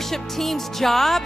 worship team's job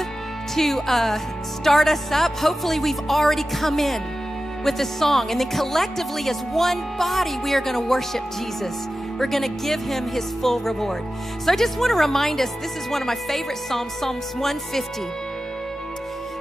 to uh, start us up. Hopefully, we've already come in with a song. And then collectively, as one body, we are going to worship Jesus. We're going to give him his full reward. So I just want to remind us this is one of my favorite Psalms, Psalms 150.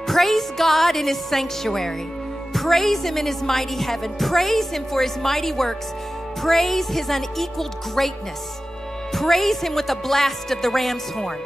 Praise God in his sanctuary. Praise him in his mighty heaven. Praise him for his mighty works. Praise his unequaled greatness. Praise him with the blast of the ram's horn.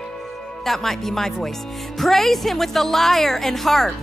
That might be my voice. Praise him with the lyre and harp.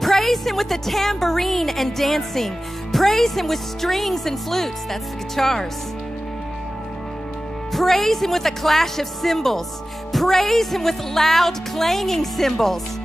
Praise him with the tambourine and dancing. Praise him with strings and flutes. That's the guitars. Praise him with a clash of cymbals. Praise him with loud clanging cymbals.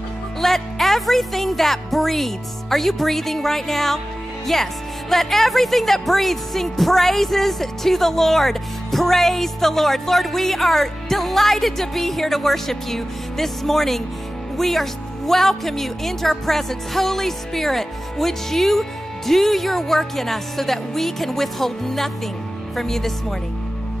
Let everything that breathes, are you breathing right now? Yes. Let everything that breathes sing praises to the Lord. Praise the Lord. Lord, we are delighted to be here to worship you this morning. We are welcome you into our presence. Holy Spirit, would you do your work in us so that we can withhold nothing from you this morning?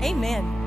Amen.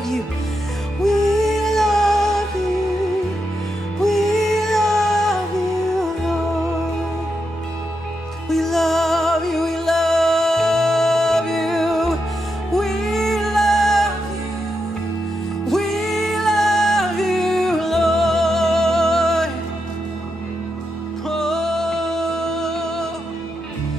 Love you.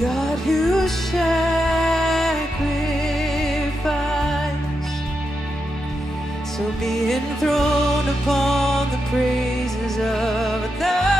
God who sacrificed, so be enthroned upon the praises of the.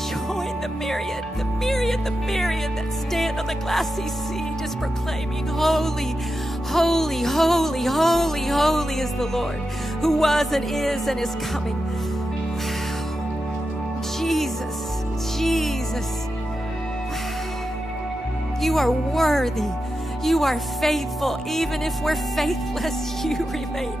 If we're faithless, you remain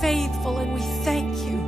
faithful, and we thank you.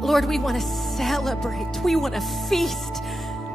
Lord, we want to celebrate. We want to feast.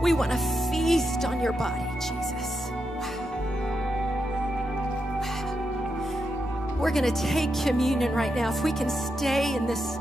We want to feast on your body, Jesus. Wow. Wow. We're going to take communion right now. If we can stay in this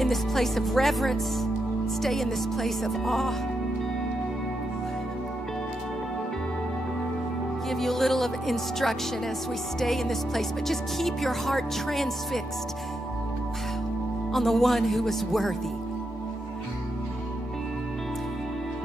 in this place of reverence, stay in this place of awe. Instruction as we stay in this place, but just keep your heart transfixed on the one who is worthy.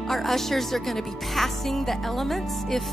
Our ushers are going to be passing the elements. If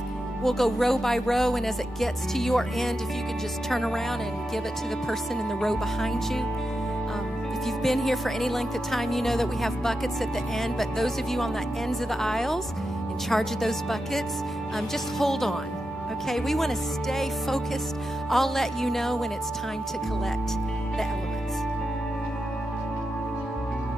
we'll go row by row, and as it gets to your end, if you could just turn around and give it to the person in the row behind you. Um, if you've been here for any length of time, you know that we have buckets at the end, but those of you on the ends of the aisles, in charge of those buckets, um, just hold on. Okay, we want to stay focused. I'll let you know when it's time to collect the elements.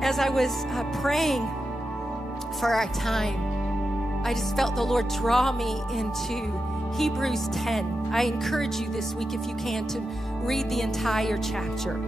As I was uh, praying for our time, I just felt the Lord draw me into Hebrews 10. I encourage you this week, if you can, to read the entire chapter.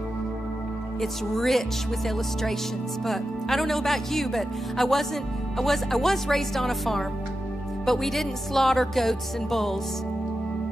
It's rich with illustrations, but I don't know about you, but I wasn't, I was, I was raised on a farm but we didn't slaughter goats and bulls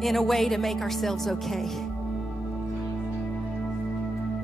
in a way to make ourselves okay.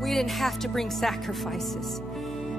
We didn't have to bring sacrifices.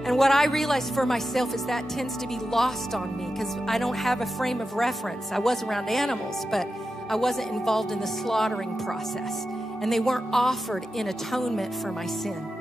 And what I realized for myself is that tends to be lost on me because I don't have a frame of reference. I was around animals, but I wasn't involved in the slaughtering process. And they weren't offered in atonement for my sin.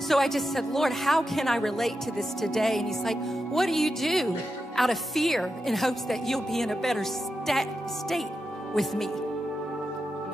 So I just said, Lord, how can I relate to this today? And He's like, What do you do? Out of fear in hopes that you'll be in a better stat, state with me.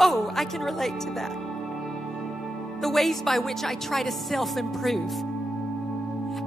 Oh, I can relate to that. The ways by which I try to self improve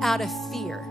out of fear,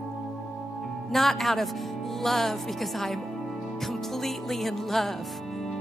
not out of love, because I am completely in love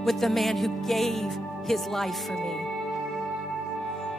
with the man who gave his life for me.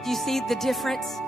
Do you see the difference?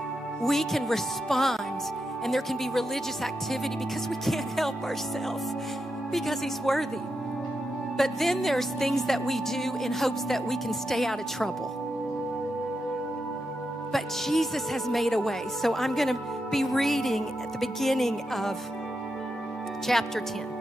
We can respond and there can be religious activity because we can't help ourselves because he's worthy. But then there's things that we do in hopes that we can stay out of trouble. But Jesus has made a way. So I'm going to be reading at the beginning of chapter 10.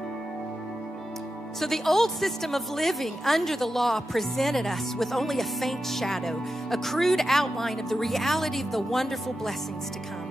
So, the old system of living under the law presented us with only a faint shadow, a crude outline of the reality of the wonderful blessings to come.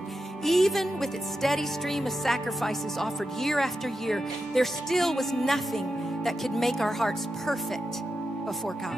Even with its steady stream of sacrifices offered year after year, there still was nothing that could make our hearts perfect before God.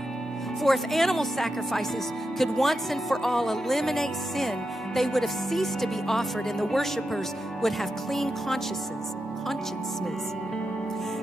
For if animal sacrifices could once and for all eliminate sin, they would have ceased to be offered, and the worshipers would have clean consciences. consciences.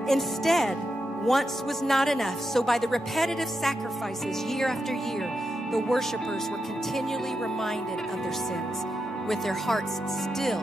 Instead, once was not enough, so by the repetitive sacrifices year after year, the worshipers were continually reminded of their sins with their hearts still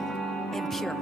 impure.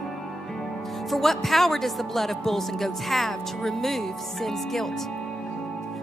For what power does the blood of bulls and goats have to remove sin's guilt?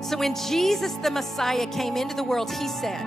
So when Jesus the Messiah came into the world, he said,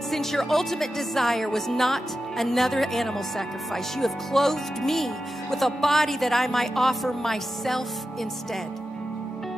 Since your ultimate desire was not another animal sacrifice, you have clothed me with a body that I might offer myself instead.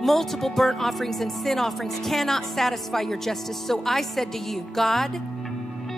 Multiple burnt offerings and sin offerings cannot satisfy your justice. So I said to you, God,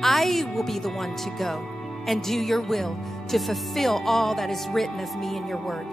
I will be the one to go and do your will to fulfill all that is written of me in your word.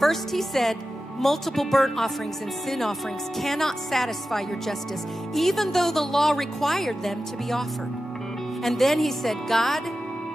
First, he said, multiple burnt offerings and sin offerings cannot satisfy your justice, even though the law required them to be offered. And then he said, God,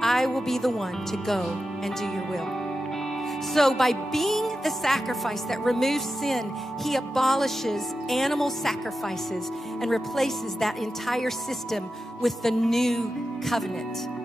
I will be the one to go and do your will. So, by being the sacrifice that removes sin, he abolishes animal sacrifices and replaces that entire system with the new covenant.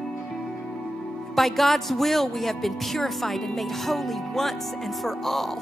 By God's will, we have been purified and made holy once and for all.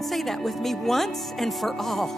Say that with me once and for all.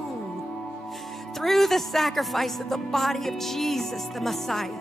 Ooh. Through the sacrifice of the body of Jesus, the Messiah.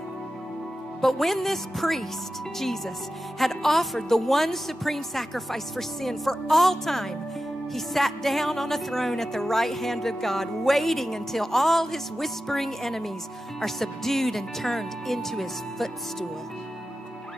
But when this priest, Jesus, had offered the one supreme sacrifice for sin for all time, he sat down on a throne at the right hand of God, waiting until all his whispering enemies are subdued and turned into his footstool.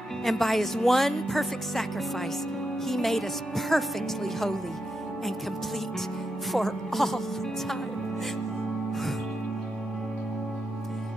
And by his one perfect sacrifice, he made us perfectly holy and complete for all time.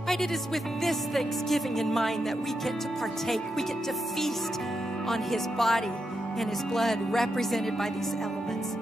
Right? It is with this thanksgiving in mind that we get to partake, we get to feast on his body and his blood represented by these elements.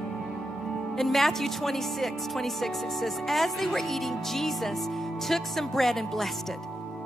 In Matthew 26, 26, it says, As they were eating, Jesus took some bread and blessed it.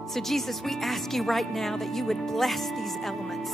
So, Jesus, we ask you right now that you would bless these elements.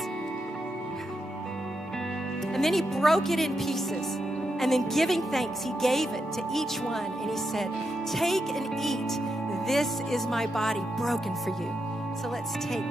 And then he broke it in pieces. And then, giving thanks, he gave it to each one. And he said, Take and eat. This is my body broken for you. So let's take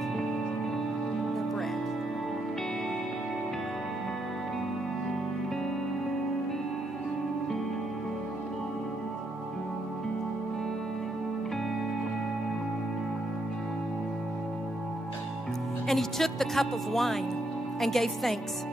And he took the cup of wine and gave thanks.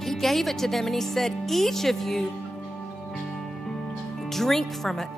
He gave it to them and he said, Each of you drink from it.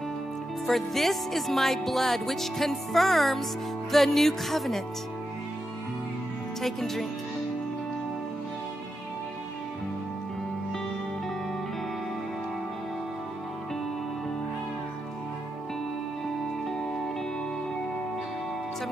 For this is my blood, which confirms the new covenant. Take and drink.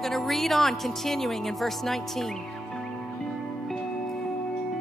I'm going to read on, continuing in verse 19.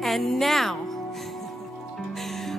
And now,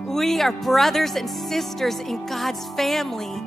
we are brothers and sisters in God's family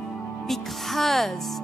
because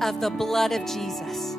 of the blood of Jesus.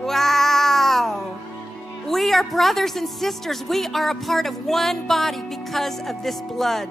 Wow. We are brothers and sisters. We are a part of one body because of this blood.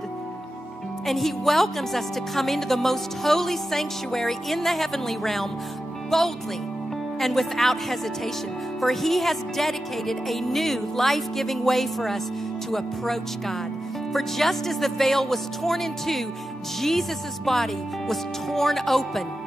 And He welcomes us to come into the most holy sanctuary in the heavenly realm boldly and without hesitation. For He has dedicated a new life giving way for us to approach God. For just as the veil was torn in two, Jesus' body was torn open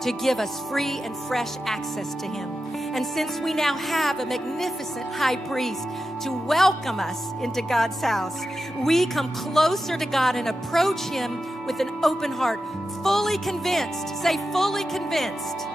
to give us free and fresh access to Him. And since we now have a magnificent high priest to welcome us into God's house, we come closer to God and approach Him with an open heart, fully convinced, say, fully convinced,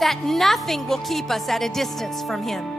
that nothing will keep us at a distance from Him.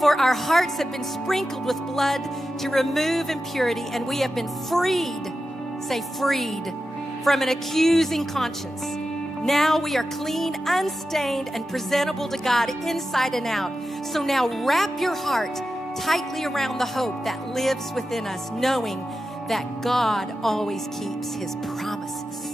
For our hearts have been sprinkled with blood to remove impurity, and we have been freed, say, freed from an accusing conscience. Now we are clean, unstained, and presentable to God inside and out. So now wrap your heart tightly around the hope that lives within us, knowing that God always keeps his promises.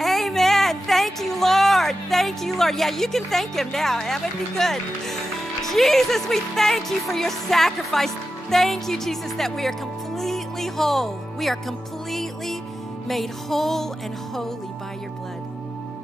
Amen. Thank you, Lord. Thank you, Lord. Yeah, you can thank him now. That would be good. Jesus, we thank you for your sacrifice. Thank you, Jesus, that we are completely whole. We are completely made whole and holy by your blood.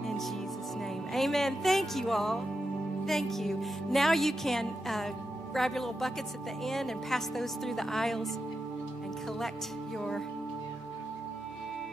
In Jesus' name. Amen. Thank you all. Thank you. Now you can uh, grab your little buckets at the end and pass those through the aisles and collect your,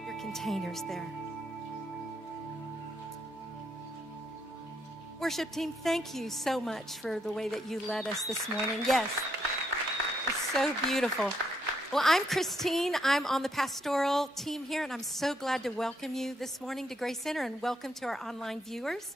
your containers there. Worship team, thank you so much for the way that you led us this morning. Yes, it's so beautiful. Well, I'm Christine. I'm on the pastoral team here, and I'm so glad to welcome you this morning to Grace Center and welcome to our online viewers.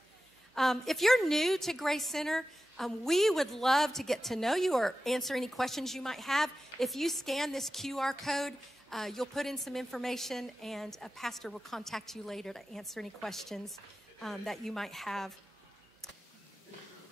Um, if you're new to Grace Center, um, we would love to get to know you or answer any questions you might have. If you scan this QR code, uh, you'll put in some information, and a pastor will contact you later to answer any questions um, that you might have.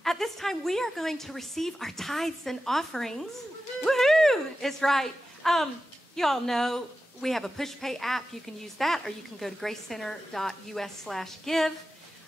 At this time, we are going to receive our tithes and offerings. Woohoo! It's right. Um, you all know we have a PushPay app. You can use that, or you can go to gracecenter.us slash give.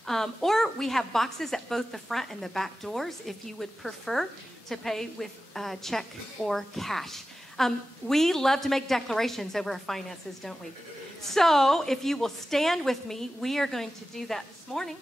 Um, or we have boxes at both the front and the back doors if you would prefer to pay with uh, check or cash. Um, we love to make declarations over our finances, don't we? So if you will stand with me, we are going to do that this morning.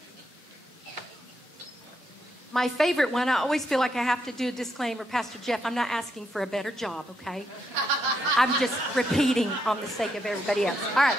My favorite one, I always feel like I have to do a disclaimer. Pastor Jeff, I'm not asking for a better job, okay? I'm just repeating on the sake of everybody else. All right,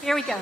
here we go.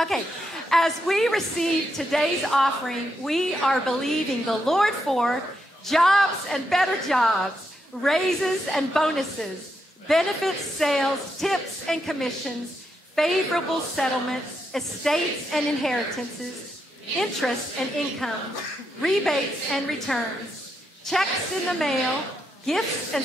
Okay, as we receive today's offering, we are believing the Lord for jobs and better jobs, raises and bonuses, benefits, sales, tips and commissions, favorable settlements, estates and inheritances, interest and income, rebates and returns, checks in the mail, gifts and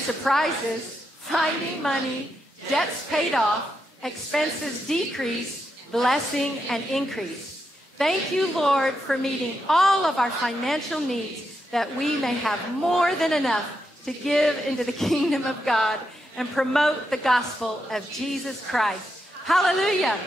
surprises, finding money, debts paid off, expenses decrease, blessing and increase. Thank you, Lord, for meeting all of our financial needs that we may have more than enough to give into the kingdom of God and promote the gospel of Jesus Christ. Hallelujah.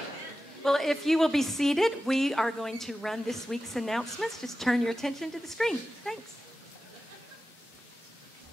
Well, if you will be seated, we are going to run this week's announcements. Just turn your attention to the screen. Thanks.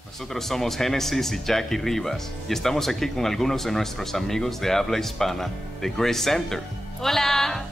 Nosotros somos Génesis y Jackie Rivas y estamos aquí con algunos de nuestros amigos de habla hispana de Grace Center. Hola.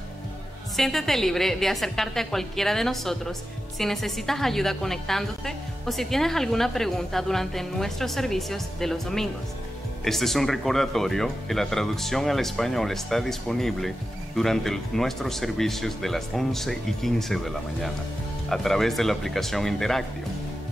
Siéntete libre de acercarte a cualquiera de nosotros si necesitas ayuda conectándote o si tienes alguna pregunta durante nuestros servicios de los domingos. Este es un recordatorio que la traducción al español está disponible durante nuestros servicios de las 11 y 15 de la mañana a través de la aplicación Interactio.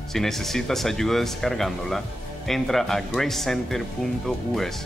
Si necesitas ayuda descargándola, entra a gracecenter.us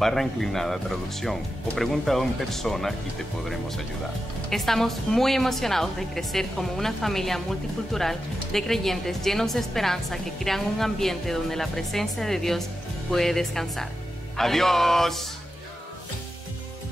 barra inclinada traducción o pregunta en persona y te podremos ayudar. Estamos muy emocionados de crecer como una familia multicultural de creyentes llenos de esperanza que crean un ambiente donde la presencia de Dios puede descansar. Adiós.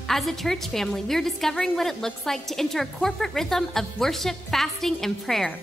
As a church family, we're discovering what it looks like to enter a corporate rhythm of worship, fasting, and prayer.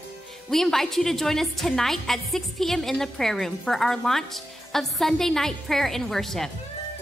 We invite you to join us tonight at 6 p.m. in the prayer room for our launch of Sunday night prayer and worship.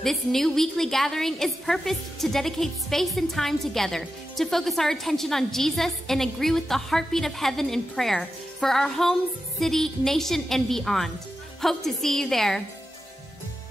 This new weekly gathering is purposed to dedicate space and time together to focus our attention on Jesus and agree with the heartbeat of heaven in prayer for our homes, city, nation, and beyond. Hope to see you there.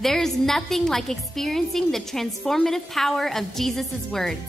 There's nothing like experiencing the transformative power of Jesus' words.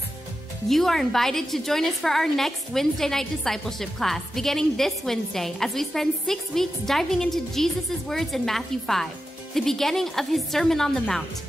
You are invited to join us for our next Wednesday night discipleship class beginning this Wednesday as we spend six weeks diving into Jesus' words in Matthew 5, the beginning of his Sermon on the Mount.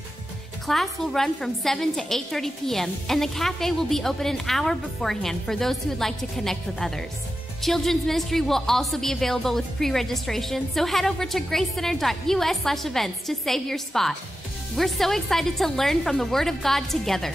Class will run from 7 to 8:30 p.m. and the cafe will be open an hour beforehand for those who would like to connect with others. Children's ministry will also be available with pre-registration, so head over to gracecenter.us/events to save your spot. We're so excited to learn from the Word of God together.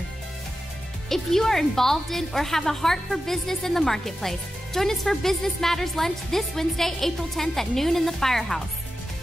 If you are involved in or have a heart for business in the marketplace, join us for Business Matters Lunch this Wednesday, April 10th at noon in the Firehouse.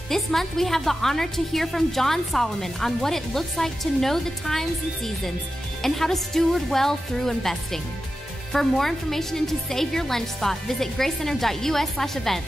This month, we have the honor to hear from John Solomon on what it looks like to know the times and seasons and how to steward well through investing. For more information and to save your lunch spot, visit gracecenter.us slash events.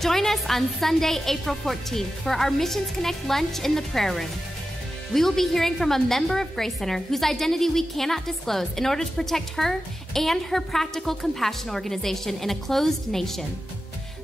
Join us on Sunday, April 14th for our Missions Connect lunch in the prayer room. We will be hearing from a member of Grace Center whose identity we cannot disclose in order to protect her and her practical compassion organization in a closed nation.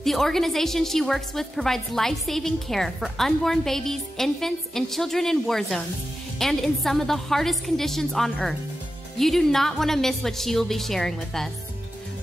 The organization she works with provides life saving care for unborn babies, infants, and children in war zones and in some of the hardest conditions on earth. You do not want to miss what she will be sharing with us.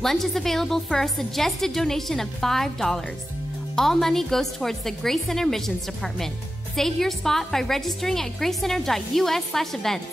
Lunch is available for a suggested donation of $5. All money goes towards the Grace Center Missions Department. Save your spot by registering at gracecenter.us slash events.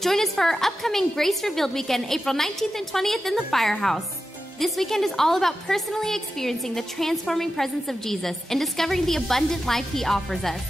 Join us for our upcoming Grace Revealed weekend, April 19th and 20th in the Firehouse. This weekend is all about personally experiencing the transforming presence of Jesus and discovering the abundant life he offers us.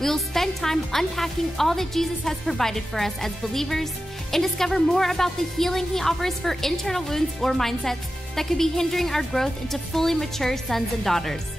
We will spend time unpacking all that Jesus has provided for us as believers and discover more about the healing he offers for internal wounds or mindsets that could be hindering our growth into fully mature sons and daughters.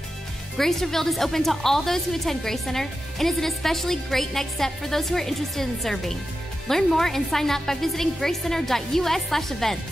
Grace Revealed is open to all those who attend Grace Center and is an especially great next step for those who are interested in serving. Learn more and sign up by visiting gracecenter.us slash events.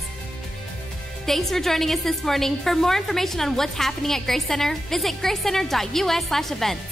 Thanks for joining us this morning. For more information on what's happening at Grace Center, visit gracecenter.us slash events.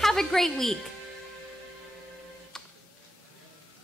Have a great week.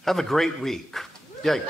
Have a great week. Yay.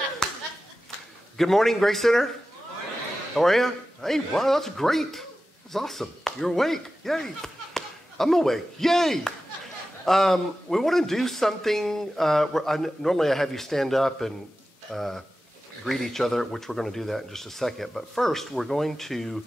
Good morning, Grace Center. How are you? Hey, wow, that's great. That's awesome. You're awake. Yay. I'm awake. Yay. Um, we want to do something. Uh, I, normally, I have you stand up and uh, greet each other, which we're going to do that in just a second. But first, we're going to,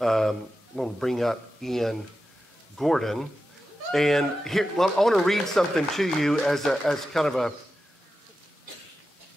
um, bring up Ian Gordon. And here, I want to read something to you as, a, as kind of a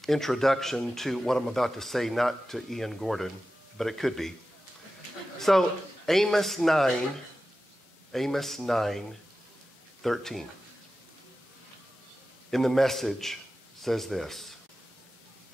introduction to what I'm about to say, not to Ian Gordon, but it could be. So, Amos 9, Amos 9, 13. In the message says this.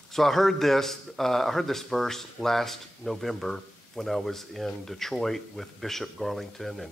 So I heard this, uh, I heard this verse last November when I was in Detroit with Bishop Garlington, and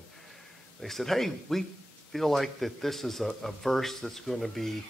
they said, "Hey, we feel like that this is a, a verse that's going to be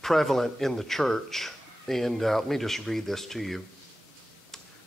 prevalent in the church." And uh, let me just read this to you.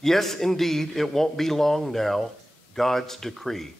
Yes, indeed, it won't be long now. God's decree.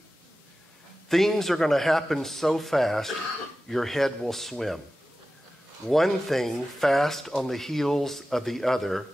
Things are going to happen so fast, your head will swim. One thing fast on the heels of the other,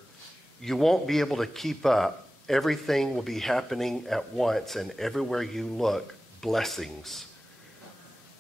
you won't be able to keep up. Everything will be happening at once, and everywhere you look, blessings.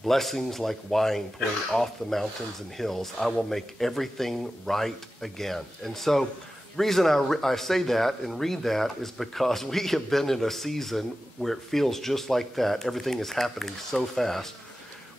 Blessings like wine pouring off the mountains and hills. I will make everything right again. And so, the reason I, re- I say that and read that is because we have been in a season where it feels just like that. Everything is happening so fast.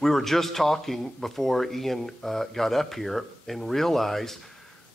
We were just talking before Ian uh, got up here and realized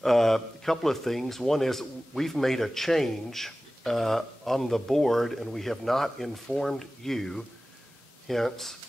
uh, a couple of things. One is we've made a change uh, on the board and we have not informed you. Hence,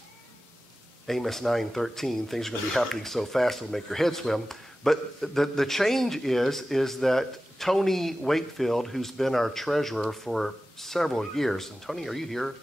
Amos 9:13, things are going to be happening so fast it'll make your head swim. But the, the change is, is that Tony Wakefield, who's been our treasurer for several years, and Tony, are you here?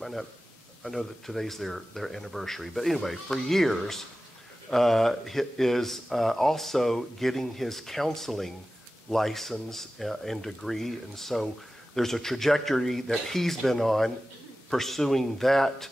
Might not, I know that today's their, their anniversary, but anyway, for years, uh, is uh, also getting his counseling license uh, and degree. And so there's a trajectory that he's been on pursuing that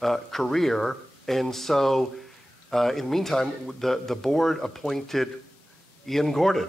uh, career. And so, uh, in the meantime, the, the board appointed Ian Gordon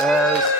as,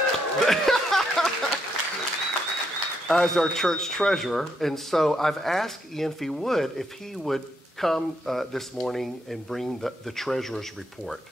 as our church treasurer. And so I've asked Ian if he would, if he would come uh, this morning and bring the, the treasurer's report.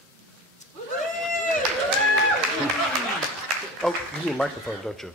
oh, you need a microphone, don't you?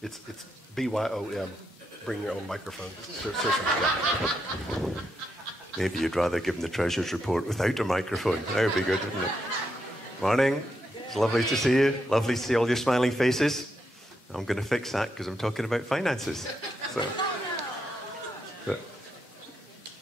It's, it's B-Y-O-M. Bring your own microphone. Maybe you'd rather give him the treasurer's report without a microphone. That would be good, wouldn't it? Morning. It's lovely to see you. Lovely to see all your smiling faces. I'm going to fix that because I'm talking about finances. So, but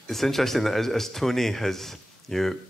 it's interesting that as, as Tony has you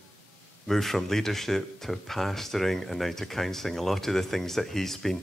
moved from leadership to pastoring and now to counselling, a lot of the things that he's been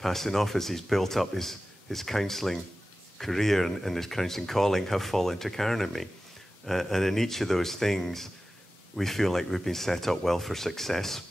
passing off as he's built up his, his counselling career and, and his counselling calling have fallen to Karen and me. Uh, and in each of those things, we feel like we've been set up well for success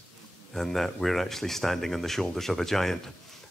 and that we're actually standing on the shoulders of a giant.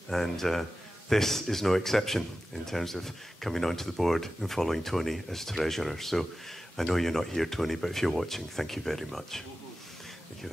And uh, this is no exception in terms of coming onto the board and following Tony as treasurer. So I know you're not here, Tony, but if you're watching, thank you very much. Thank you.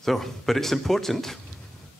So, but it's important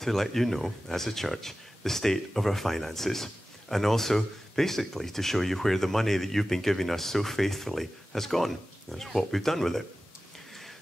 to let you know, as a church, the state of our finances and also basically to show you where the money that you've been giving us so faithfully has gone. That's what we've done with it.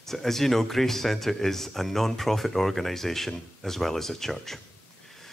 So, as you know, Grace Centre is a non profit organisation as well as a church.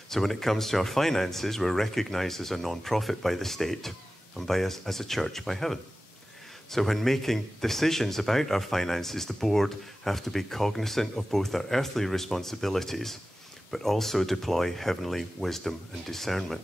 So, when it comes to our finances, we're recognised as a non profit by the state and by us as a church by heaven. So, when making decisions about our finances, the board have to be cognizant of both our earthly responsibilities, but also deploy heavenly wisdom and discernment.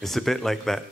It's a bit like that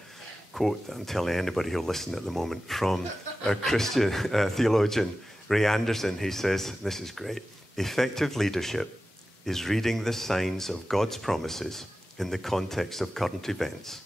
quote that I'm telling anybody who'll listen at the moment from a Christian uh, theologian, Ray Anderson. He says, This is great. Effective leadership is reading the signs of God's promises in the context of current events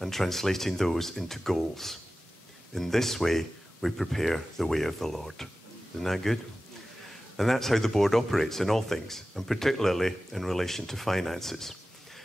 and translating those into goals. In this way, we prepare the way of the Lord. Isn't that good? And that's how the board operates in all things, and particularly in relation to finances.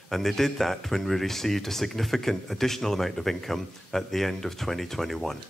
And they did that when we received a significant additional amount of income at the end of 2021.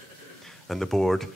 And the board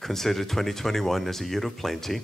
considered 2021 as a year of plenty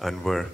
and were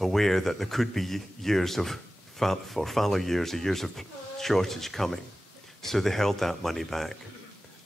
aware that there could be years of, for fallow years, years of shortage coming. So they held that money back.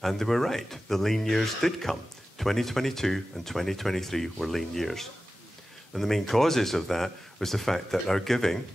And they were right. The lean years did come. 2022 and 2023 were lean years. And the main causes of that was the fact that our giving,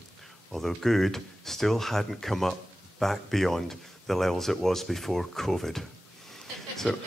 although good, still hadn't come up back beyond the levels it was before COVID. So,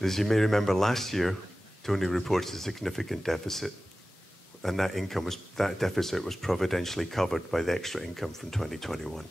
as you may remember, last year, Tony reported a significant deficit, and that income was that deficit was providentially covered by the extra income from 2021.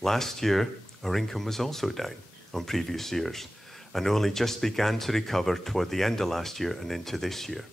Last year, our income was also down on previous years, and only just began to recover toward the end of last year and into this year.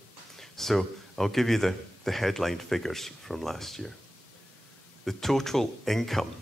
So I'll give you the, the headline figures from last year. The total income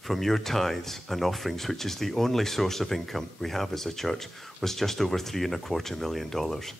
from your tithes and offerings, which is the only source of income we have as a church, was just over three and a quarter million dollars.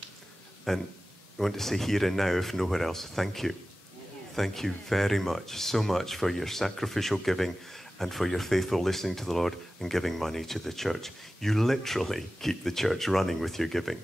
And I want to say here and now, if nowhere else, thank you. Thank you very much, so much for your sacrificial giving and for your faithful listening to the Lord and giving money to the church. You literally keep the church running with your giving.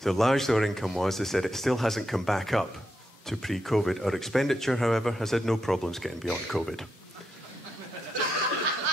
So large though our income was, they said it still hasn't come back up to pre COVID. Our expenditure, however, has had no problems getting beyond COVID.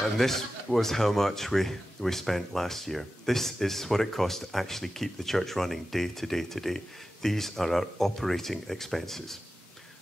and this was how much we, we spent last year. This is what it costs to actually keep the church running day to day to day. These are our operating expenses.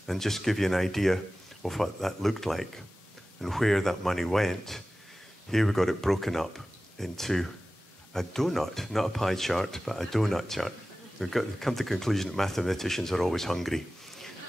And just give you an idea of what that looked like and where that money went, here we got it broken up into a donut, not a pie chart, but a donut chart. We've got, come to the conclusion that mathematicians are always hungry.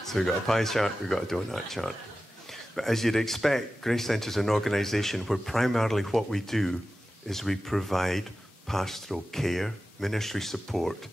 So we've got a pie chart, we've got a donut chart. But as you'd expect, Grace Centre is an organisation where primarily what we do is we provide pastoral care, ministry support,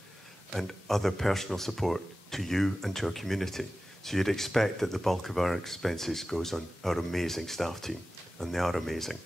and other personal support to you and to our community. So you'd expect that the bulk of our expenses goes on our amazing staff team, and they are amazing.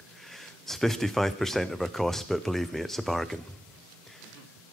It's 55% of our costs, but believe me, it's a bargain.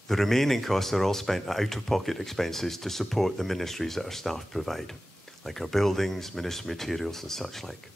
The remaining costs are all spent at out of pocket expenses to support the ministries that our staff provide, like our buildings, ministry materials, and such like.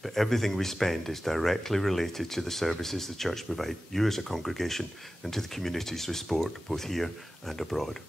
But everything we spend is directly related to the services the church provide, you as a congregation, and to the communities we support, both here and abroad.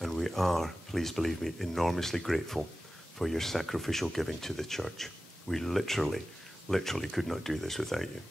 And we are, please believe me, enormously grateful for your sacrificial giving to the church. We literally, literally could not do this without you.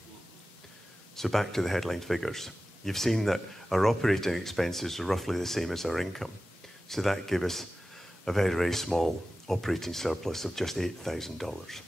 So back to the headline figures. You've seen that our operating expenses are roughly the same as our income. So that gave us a very, very small operating surplus of just $8,000.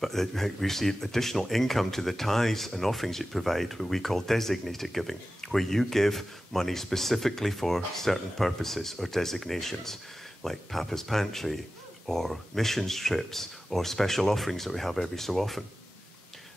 But we see additional income to the tithes and offerings you provide, what we call designated giving, where you give money specifically for certain purposes or designations, like Papa's Pantry or missions trips or special offerings that we have every so often.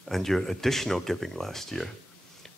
And your additional giving last year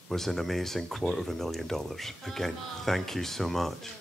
was an amazing quarter of a million dollars. Again, thank you so much.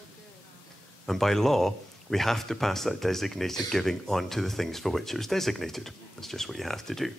And by law, we have to pass that designated giving on to the things for which it was designated. That's just what you have to do.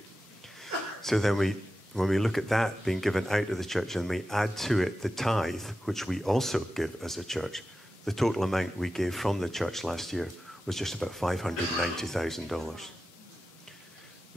So then we, when we look at that being given out of the church and we add to it the tithe, which we also give as a church, the total amount we gave from the church last year was just about $590,000.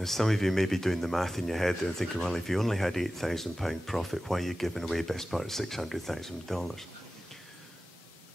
Some of you may be doing the math in your head and thinking, well, if you only had £8,000 profit, why are you giving away best part of $600,000?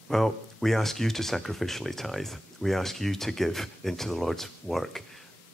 Well, we ask you to sacrificially tithe. We ask you to give into the Lord's work,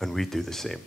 and we do the same.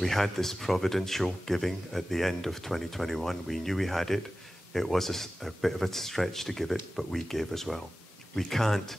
We had this providential giving at the end of 2021. We knew we had it. It was a, a bit of a stretch to give it, but we gave as well. We can't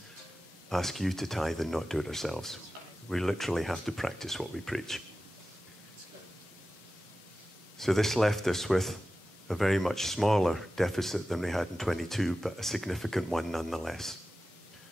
ask you to tithe and not do it ourselves. We literally have to practice what we preach. So this left us with a very much smaller deficit than we had in 22, but a significant one nonetheless.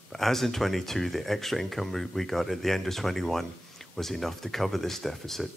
But as in 22, the extra income we got at the end of 21 was enough to cover this deficit.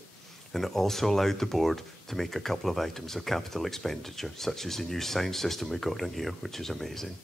And it also allowed the board to make a couple of items of capital expenditure, such as the new sound system we got in here, which is amazing,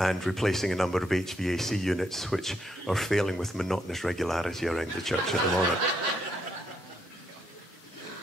and replacing a number of HVAC units, which are failing with monotonous regularity around the church at the moment.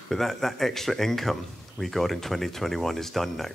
But that, that extra income we got in 2021 is done now.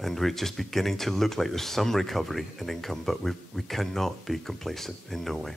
and we're just beginning to look like there's some recovery in income, but we, we cannot be complacent in no way.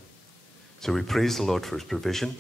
So we praise the Lord for his provision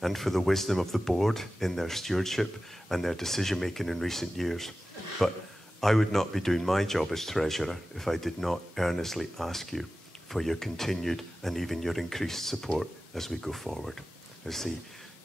and for the wisdom of the board in their stewardship and their decision making in recent years. But I would not be doing my job as treasurer if I did not earnestly ask you for your continued and even your increased support as we go forward. As the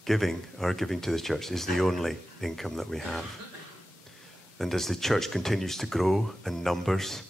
giving, our giving to the church, is the only income that we have. And as the church continues to grow in numbers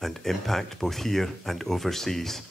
and impact both here and overseas,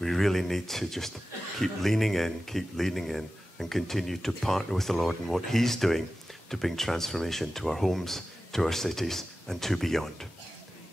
we really need to just keep leaning in, keep leaning in, and continue to partner with the Lord in what He's doing to bring transformation to our homes, to our cities, and to beyond.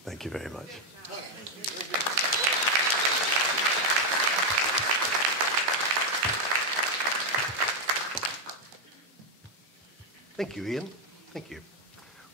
Thank you very much. Thank you, Ian. Thank you.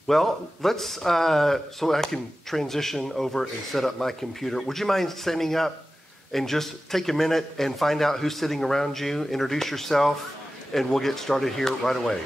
Well, let's, uh, so I can transition over and set up my computer. Would you mind standing up and just take a minute and find out who's sitting around you, introduce yourself, and we'll get started here right away.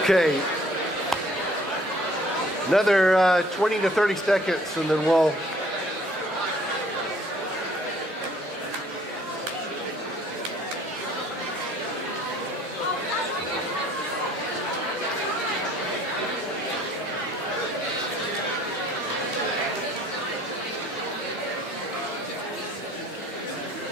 Okay. Another uh, 20 to 30 seconds, and then we'll.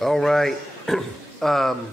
All right. um,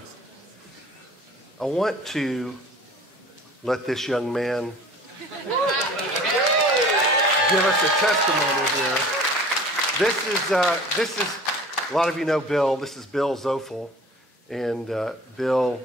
I want to let this young man give us a testimony here. This is, uh, this is, a lot of you know Bill. This is Bill Zofel. And uh, Bill,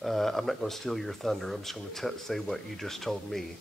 uh, I'm not going to steal your thunder. I'm just going to say what you just told me.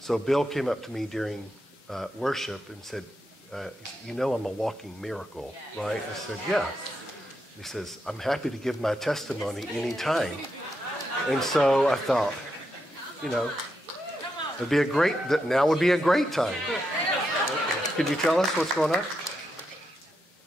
So Bill came up to me during uh, worship and said, uh, you know I'm a walking miracle, right? I said, yeah. He says, I'm happy to give my testimony anytime. And so I thought, you know, it'd be a great, now would be a great time. Can you tell us what's going on?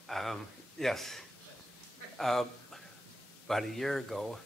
Um, yes. Uh, about a year ago,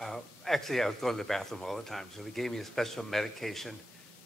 uh, actually, I was going to the bathroom all the time, so they gave me a special medication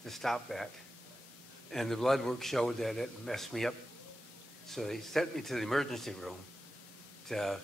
to stop that. And the blood work showed that it messed me up. So they sent me to the emergency room to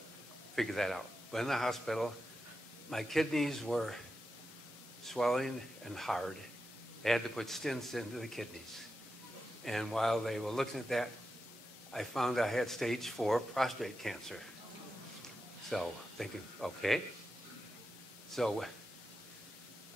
figure that out. Went in the hospital. My kidneys were swelling and hard. They had to put stents into the kidneys. And while they were looking at that, I found I had stage four prostate cancer. So thinking, okay. So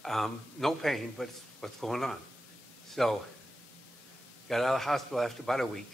um, no pain, but what's going on? So got out of the hospital after about a week.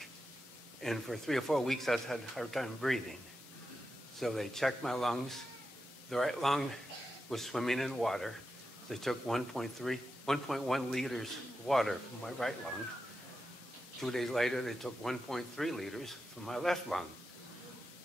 And for three or four weeks, I had a hard time breathing. So they checked my lungs. The right lung was swimming in water. They took 1.3, 1.1 liters of water from my right lung. Two days later, they took 1.3 liters from my left lung.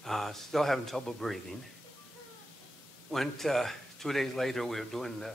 Uh, still having trouble breathing. Went uh, two days later, we were doing the,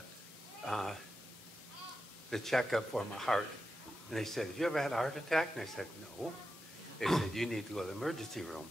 uh, the checkup for my heart. And they said, Have you ever had a heart attack? And I said, No. They said, You need to go to the emergency room.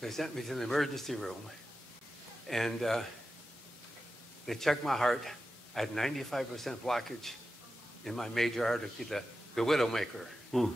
They sent me to the emergency room, and uh, they checked my heart. I had 95% blockage in my major artery, the, the widowmaker. Hmm.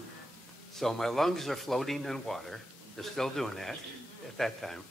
So my lungs are floating in water. They're still doing that at that time.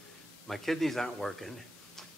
My kidneys aren't working.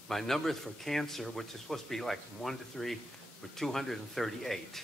My numbers for cancer, which is supposed to be like one to three, were 238.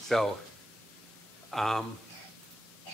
So um,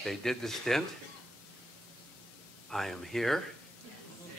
they did the stent. I am here.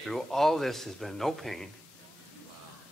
Through all this has been no pain.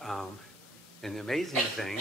Um, and the amazing thing,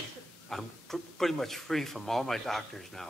I'm pr- pretty much free from all my doctors now.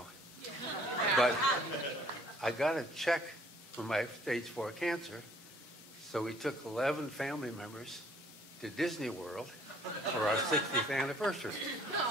But I got a check for my stage four cancer. So we took 11 family members to Disney World for our 60th anniversary.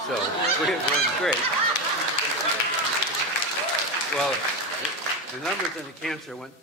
So we were great. Well, the numbers in the cancer went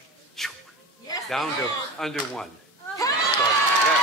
down to under one. So, yeah.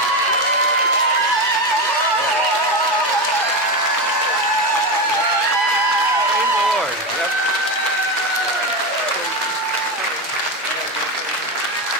Praise the Lord. Yep.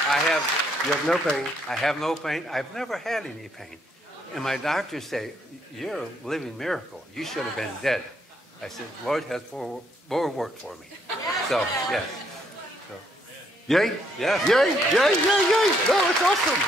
I have You have no pain. I have no pain. I've never had any pain. And my doctors say, You're a living miracle. You should have been dead. I said, Lord has more, more work for me. So, yes. Yay? Yeah. Yay, yay, yay, yay. No, it's awesome.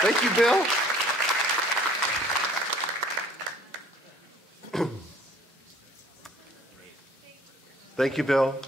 Thank you, Bill. Thank you, Bill.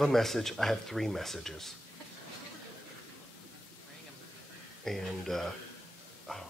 Have a message. I have three messages. And, uh, oh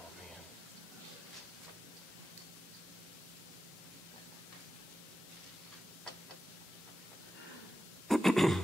man.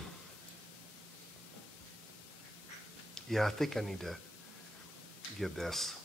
yeah, I think I need to give this,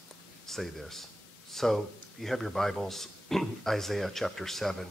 say this. So you have your Bibles, Isaiah chapter 7.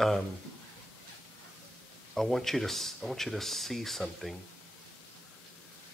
Um, I want you to, I want you to see something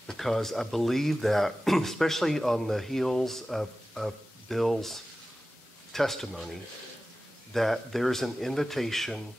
because I believe that, especially on the heels of, of Bill's testimony, that there's an invitation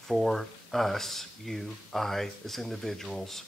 for us, you, I, as individuals,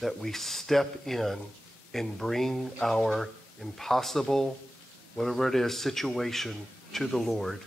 that we step in and bring our impossible, whatever it is, situation to the Lord.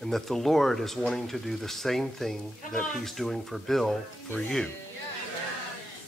And that the Lord is wanting to do the same thing that He's doing for Bill for you.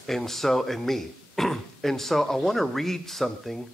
And so, and me. and so I want to read something,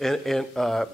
and, and, uh,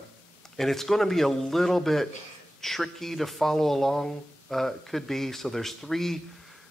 and it's going to be a little bit tricky to follow along, uh, could be. So there's three,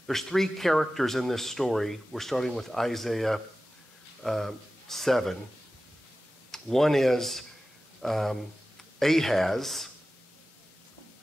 there's three characters in this story. We're starting with Isaiah uh, 7. One is um, Ahaz,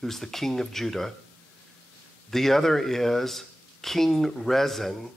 who's the king of Judah. The other is King Rezin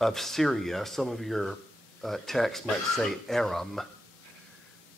of Syria. Some of your uh, text might say Aram.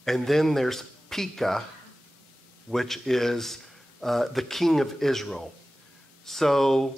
And then there's Pekah, which is uh, the king of Israel. So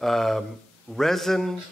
um, Rezin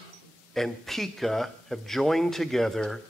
and Pekah have joined together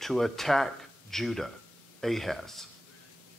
to attack Judah, Ahaz.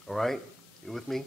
All right? You with me?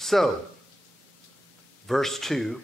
So, verse 2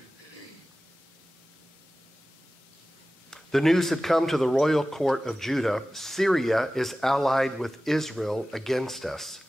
The news had come to the royal court of Judah. Syria is allied with Israel against us.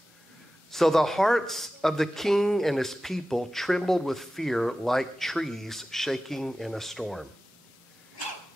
So the hearts of the king and his people trembled with fear like trees shaking in a storm.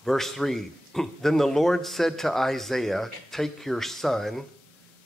Verse 3 Then the Lord said to Isaiah, Take your son,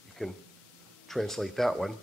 you can translate that one,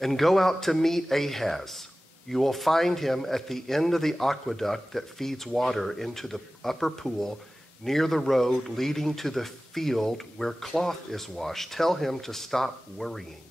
and go out to meet Ahaz. You will find him at the end of the aqueduct that feeds water into the upper pool near the road leading to the field where cloth is washed. Tell him to stop worrying.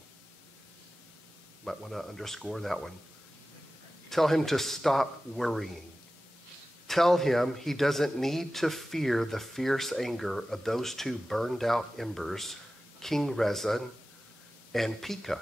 Might want to underscore that one. Tell him to stop worrying. Tell him he doesn't need to fear the fierce anger of those two burned out embers, King Rezin and Pekah.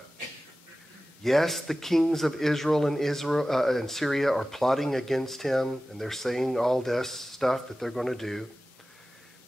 Yes, the kings of Israel and Israel uh, and Syria are plotting against him, and they're saying all this stuff that they're going to do.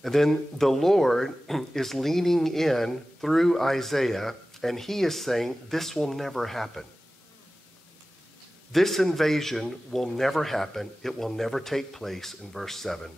And then the Lord is leaning in through Isaiah, and he is saying, This will never happen. This invasion will never happen. It will never take place in verse 7.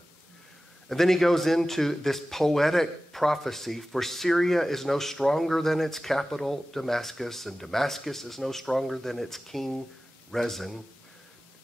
And then he goes into this poetic prophecy for Syria is no stronger than its capital, Damascus, and Damascus is no stronger than its king, Rezin.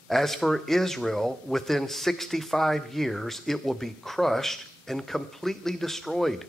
As for Israel, within 65 years, it will be crushed and completely destroyed.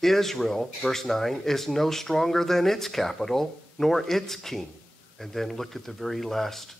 Israel, verse 9, is no stronger than its capital, nor its king. And then look at the very last.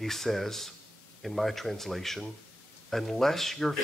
He says, in my translation, unless your,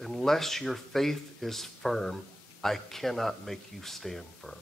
unless your faith is firm, I cannot make you stand firm.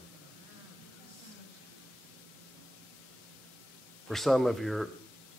For some of your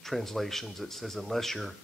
translations, it says, unless your,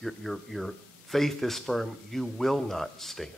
your, your, your faith is firm, you will not stand.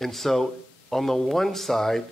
And so, on the one side,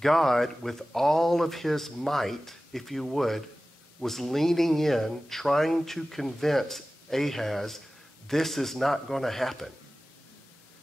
God, with all of his might, if you would, was leaning in, trying to convince Ahaz this is not going to happen.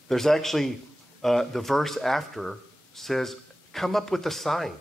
There's actually uh, the verse after says, Come up with a sign.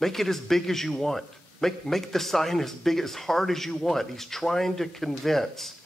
Make it as big as you want. Make, make the sign as big, as hard as you want. He's trying to convince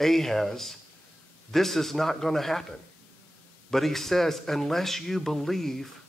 Ahaz, this is not going to happen. But he says, unless you believe,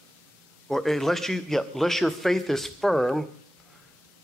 or unless you, yeah, unless your faith is firm,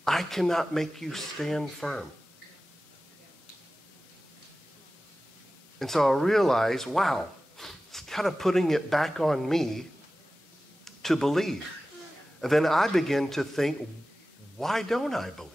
I cannot make you stand firm. And so I realized, wow, it's kind of putting it back on me to believe. And then I begin to think, why don't I believe?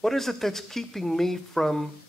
What is it that's keeping me from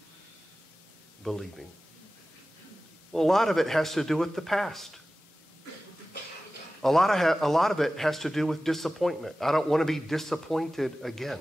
believing? Well, a lot of it has to do with the past. A lot, of ha- a lot of it has to do with disappointment. I don't want to be disappointed again.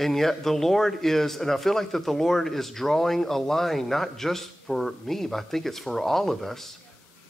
And yet, the Lord is, and I feel like that the Lord is drawing a line, not just for me, but I think it's for all of us.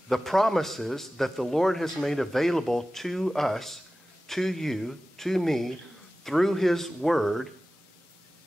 The promises that the Lord has made available to us, to you, to me, through His Word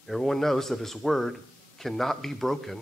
Everyone knows that his word cannot be broken.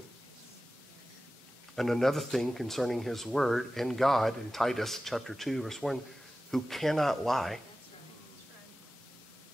And another thing concerning his word and God in Titus chapter 2, verse 1, who cannot lie.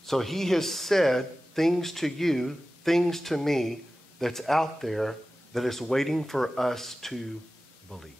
So he has said things to you, things to me that's out there that is waiting for us to believe.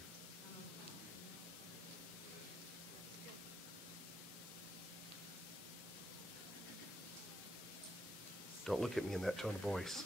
Don't look at me in that tone of voice.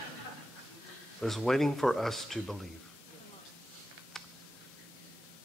Is waiting for us to believe.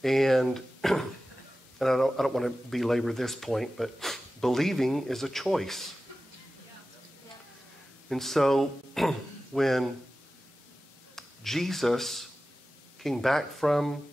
And, and I don't, I don't want to belabor this point, but believing is a choice. And so when Jesus came back from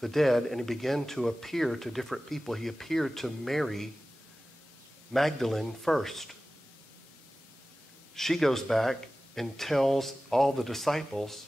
the dead and he began to appear to different people, he appeared to Mary Magdalene first. She goes back and tells all the disciples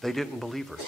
they didn't believe her.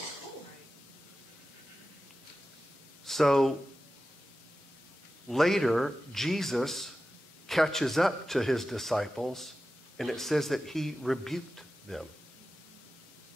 So later, Jesus catches up to his disciples, and it says that he rebuked them.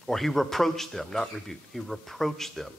Or he reproached them, not rebuked. He reproached them.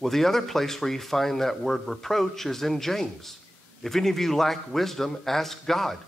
Well, the other place where you find that word reproach is in James. If any of you lack wisdom, ask God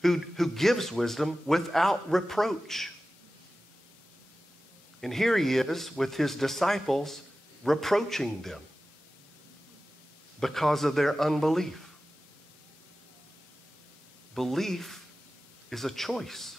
who, who gives wisdom without reproach. And here he is with his disciples reproaching them because of their unbelief. Belief is a choice.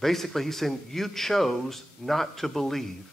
Basically, he's saying, You chose not to believe,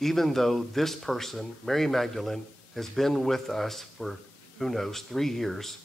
even though this person, Mary Magdalene, has been with us for, who knows, three years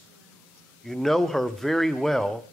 you know her very well.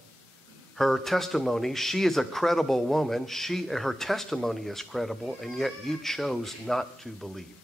Her testimony, she is a credible woman. She, her testimony is credible, and yet you chose not to believe.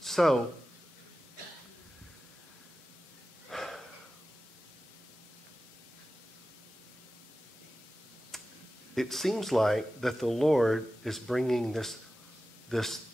So, it seems like that the Lord is bringing this, this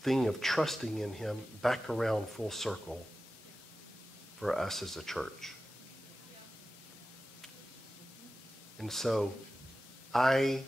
thing of trusting in Him back around full circle for us as a church. And so I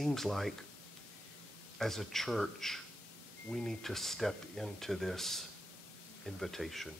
seems like as a church we need to step into this invitation.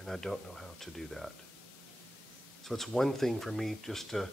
And I don't know how to do that. So it's one thing for me just to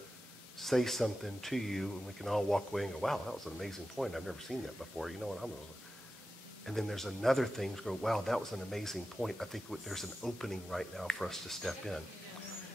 say something to you, and we can all walk away and go, wow, that was an amazing point. I've never seen that before. You know what? I'm going to. And then there's another thing to go, wow, that was an amazing point. I think there's an opening right now for us to step in.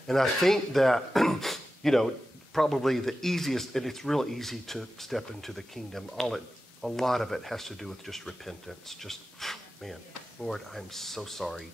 And I think that, you know, probably the easiest, and it's real easy to step into the kingdom. All it a lot of it has to do with just repentance. Just, man, Lord, I'm so sorry.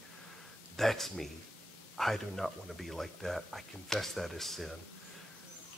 That's me. I do not want to be like that. I confess that as sin.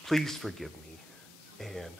Please forgive me. And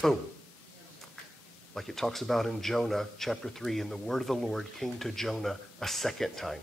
boom. Like it talks about in Jonah chapter 3, and the word of the Lord came to Jonah a second time.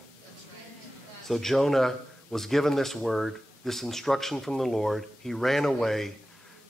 So Jonah was given this word, this instruction from the Lord. He ran away,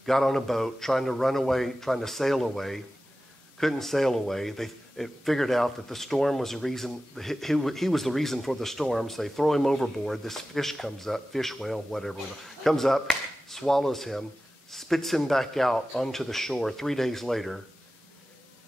got on a boat, trying to run away, trying to sail away couldn't sail away. They figured out that the storm was the reason, he, he was the reason for the storm. So they throw him overboard. This fish comes up, fish whale, whatever, comes up, swallows him, spits him back out onto the shore three days later.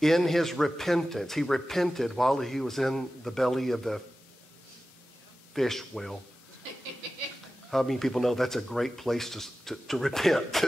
In his repentance, he repented while he was in the belly of the fish whale. How many people know that's a great place to, to, to repent?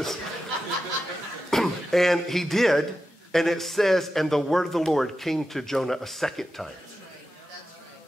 and he did, and it says, and the word of the Lord came to Jonah a second time.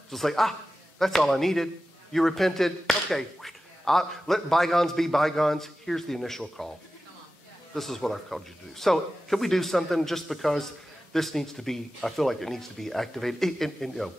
So it's like, ah, that's all I needed. You repented. Okay. I'll, let bygones be bygones. Here's the initial call. This is what I've called you to do. So, can we do something just because this needs to be, I feel like it needs to be activated? And, and, and you know,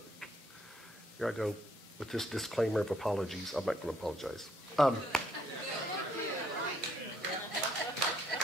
here I go with this disclaimer of apologies. I'm not going to apologize. Um,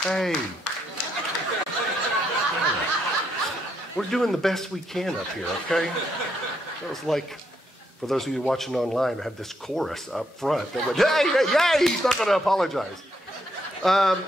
hey. We're doing the best we can up here, okay? It was like, For those of you watching online, I have this chorus up front that went, yay, yay, yay, he's not going to apologize. Um,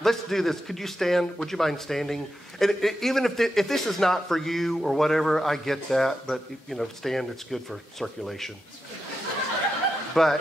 let's do this. Could you stand? Would you mind standing? And it, even if, if this is not for you or whatever, I get that. But, you know, stand, it's good for circulation. but,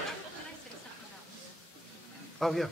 oh, yeah,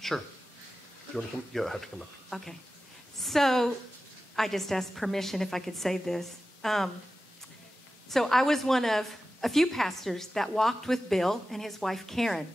sure. You, want to come, you have to come up. Okay. So I just asked permission if I could say this. Um, so I was one of a few pastors that walked with Bill and his wife Karen,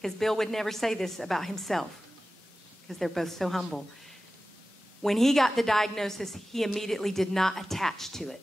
because Bill would never say this about himself, because they're both so humble. When he got the diagnosis, he immediately did not attach to it.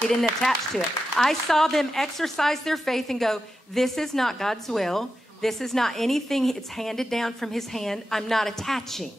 He didn't attach to it. I saw them exercise their faith and go, This is not God's will. This is not anything it's handed down from his hand. I'm not attaching.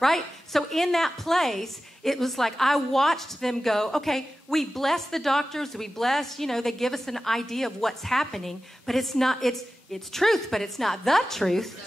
Right? So in that place, it was like I watched them go, okay, we bless the doctors, we bless, you know, they give us an idea of what's happening, but it's not, it's, it's truth, but it's not the truth.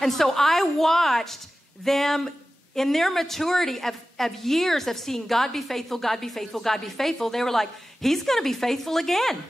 And so I watched them in their maturity of, of years of seeing God be faithful, God be faithful, God be faithful. They were like, He's going to be faithful again.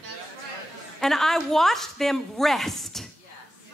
And I watched them rest.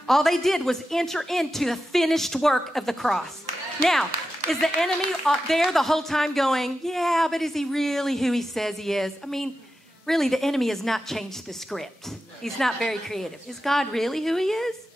All they did was enter into the finished work of the cross. Now, is the enemy there the whole time going, yeah, but is he really who he says he is? I mean, really, the enemy has not changed the script. He's not very creative. Is God really who he is?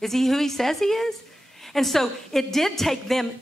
Is he who he says he is? And so it did take them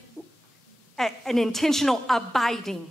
a, an intentional abiding,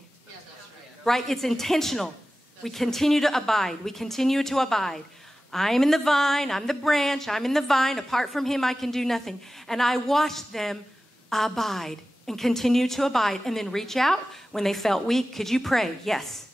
right? It's intentional. We continue to abide. We continue to abide. I am in the vine, I'm the branch, I'm in the vine. Apart from him, I can do nothing. And I watched them abide and continue to abide and then reach out when they felt weak. Could you pray? Yes.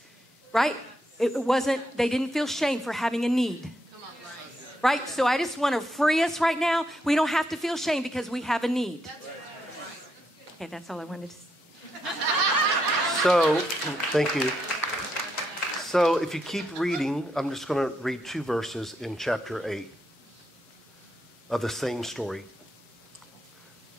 Right? It wasn't, they didn't feel shame for having a need. Right? So I just want to free us right now. We don't have to feel shame because we have a need. Okay, that's all I wanted to say. So, thank you. So, if you keep reading, I'm just going to read two verses in chapter 8 of the same story. It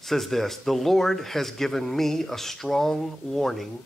says this The Lord has given me a strong warning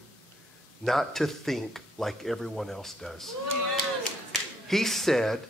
not to think like everyone else does. He said,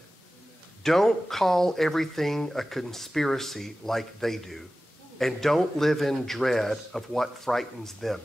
Don't call everything a conspiracy like they do, and don't live in dread of what frightens them.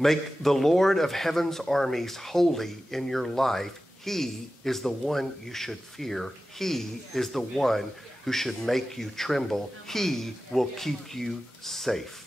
Make the Lord of heaven's armies holy in your life. He is the one you should fear. He is the one who should make you tremble. He will keep you safe.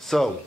So,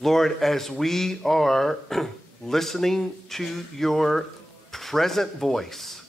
Lord, as we are listening to your present voice,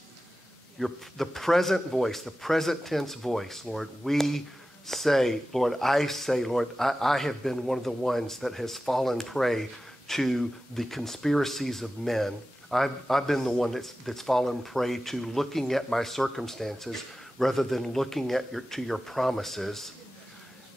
your, the present voice, the present tense voice, Lord, we say, Lord, I say, Lord, I, I, have been one of the ones that has fallen prey to the conspiracies of men. I've, I've been the one that's, that's fallen prey to looking at my circumstances rather than looking at your, to your promises.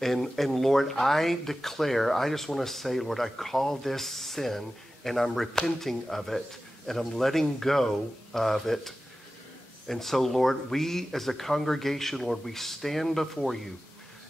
And, and Lord, I declare, I just want to say, Lord, I call this sin and I'm repenting of it and I'm letting go of it. And so, Lord, we as a congregation, Lord, we stand before you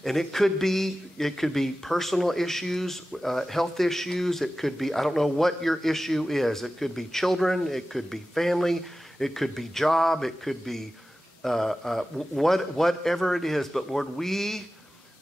and it could be it could be personal issues uh, health issues it could be i don't know what your issue is. It could be children it could be family it could be job it could be uh, uh, what, whatever it is. But lord we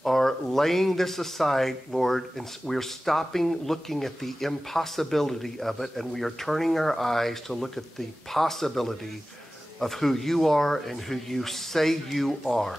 are laying this aside lord and we're stopping looking at the impossibility of it and we are turning our eyes to look at the possibility of who you are and who you say you are.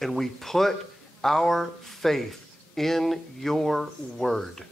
And we put our faith in your word.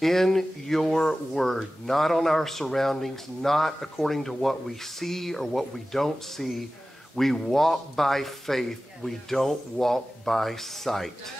In your word, not on our surroundings, not according to what we see or what we don't see. We walk by faith, we don't walk by sight.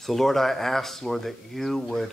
So, Lord, I ask, Lord, that you would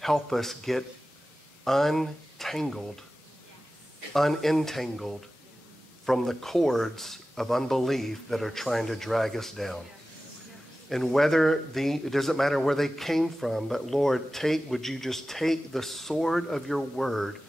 help us get untangled, unentangled from the cords of unbelief that are trying to drag us down. And whether the, it doesn't matter where they came from, but Lord, take, would you just take the sword of your word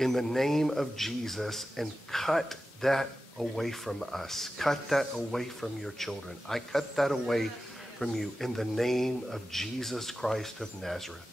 in the name of Jesus and cut that away from us. Cut that away from your children. I cut that away from you in the name of Jesus Christ of Nazareth.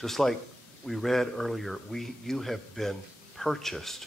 Just like we read earlier, we, you have been purchased.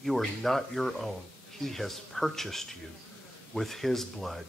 You are not your own. He has purchased you with his blood.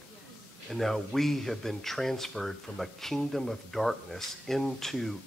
And now we have been transferred from a kingdom of darkness into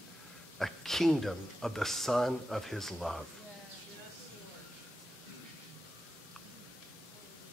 a kingdom of the Son of his love.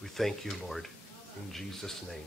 We thank you, Lord, in Jesus' name.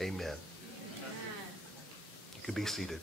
Amen. You can be seated.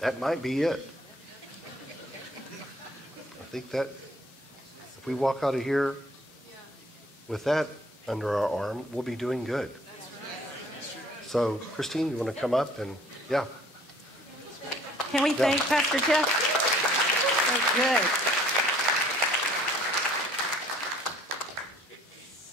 That might be it. I think that if we walk out of here with that under our arm, we'll be doing good. So, Christine, you want to come up and, yeah. Can we thank Pastor Jeff? So good.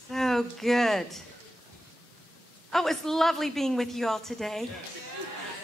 So good. Oh, it's lovely being with you all today.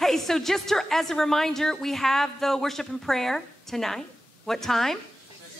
Hey, so just to, as a reminder, we have the worship and prayer tonight. What time?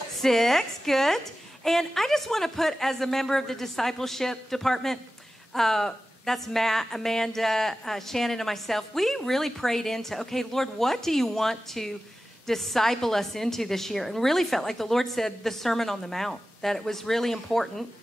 Six. Good. And I just want to put, as a member of the discipleship department, uh, that's Matt, Amanda, uh, Shannon, and myself. We really prayed into, okay, Lord, what do you want to disciple us into this year? And really felt like the Lord said the Sermon on the Mount, that it was really important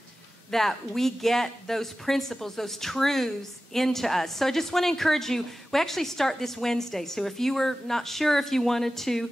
that we get those principles, those truths into us. So I just want to encourage you. We actually start this Wednesday. So if you were not sure if you wanted to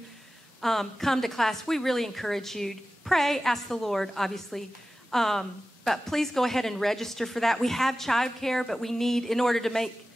um, come to class, we really encourage you. Pray, ask the Lord, obviously. Um, but please go ahead and register for that. We have childcare, but we need, in order to make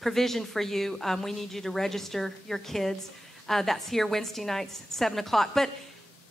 provision for you, um, we need you to register your kids. Uh, that's here Wednesday nights, 7 o'clock. But,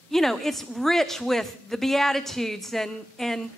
you know, it's rich with the Beatitudes and, and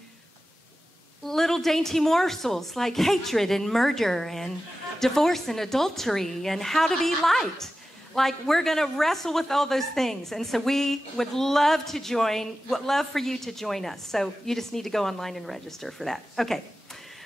little dainty morsels like hatred and murder and divorce and adultery and how to be light. Like we're going to wrestle with all those things. And so we would love to join, would love for you to join us. So you just need to go online and register for that. Okay.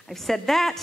I've said that.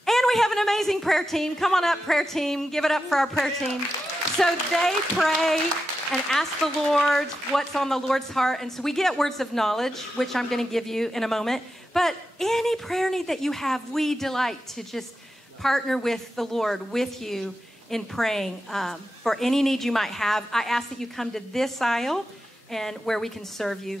And we have an amazing prayer team. Come on up, prayer team. Give it up for our prayer team. So they pray and ask the Lord what's on the Lord's heart. And so we get words of knowledge, which I'm going to give you in a moment. But any prayer need that you have, we delight to just partner with the Lord with you in praying um, for any need you might have. I ask that you come to this aisle and where we can serve you.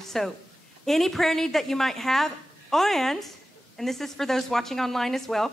So, any prayer need that you might have, and and this is for those watching online as well.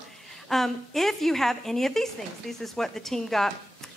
Um, if you have any of these things, this is what the team got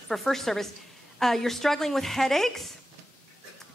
for first service. Uh, you're struggling with headaches,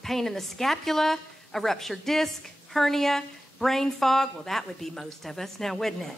pain in the scapula, a ruptured disc, hernia, Brain fog, well, that would be most of us now, wouldn't it?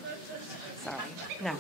Sorry, no.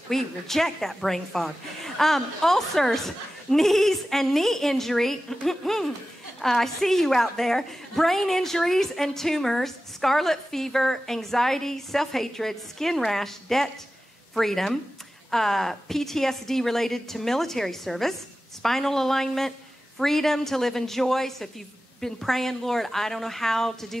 We reject that brain fog. Um, ulcers, knees and knee injury. uh, I see you out there. Brain injuries and tumors, scarlet fever, anxiety, self hatred, skin rash, debt freedom, uh, PTSD related to military service, spinal alignment, freedom to live in joy. So if you've been praying, Lord, I don't know how to do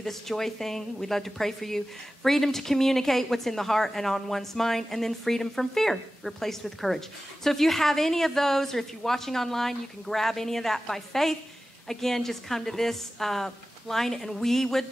this joy thing. We'd love to pray for you. Freedom to communicate what's in the heart and on one's mind, and then freedom from fear, replaced with courage. So if you have any of those, or if you're watching online, you can grab any of that by faith. Again, just come to this uh, line, and we would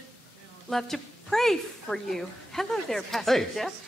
love to pray for you. Hello there, Pastor hey, Jeff.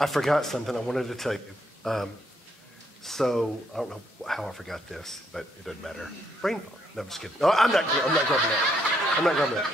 I forgot something I wanted to tell you. Um, so I don't know how I forgot this, but it doesn't matter. Brain fog. No, I'm just kidding. No, I'm not. I'm not grabbing that. I'm not grabbing that.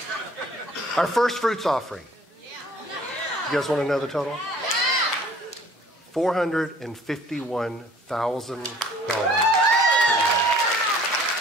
Our first fruits offering. You guys want to know the total? Four hundred and fifty-one thousand dollars.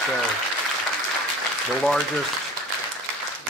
So the largest,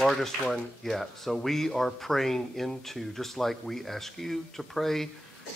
largest one yet. So we are praying into just like we ask you to pray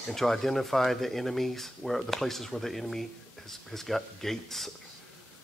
and to identify the enemies, where the places where the enemy has, has got gates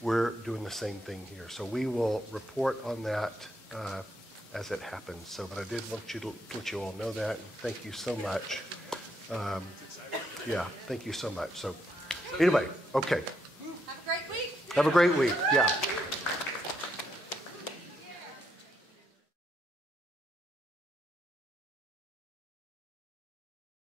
we're doing the same thing here. So we will report on that uh, as it happens. So, but I did want you to let you all know that. Thank you so much. Um, yeah, thank you so much. So, anyway, okay. Have a great week. Have a great week. Yeah.